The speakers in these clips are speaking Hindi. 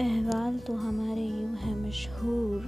अहवाल तो हमारे यूँ है मशहूर।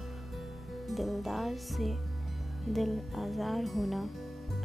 दिलदार से दिल आज़ार होना,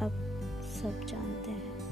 अब सब जानते हैं।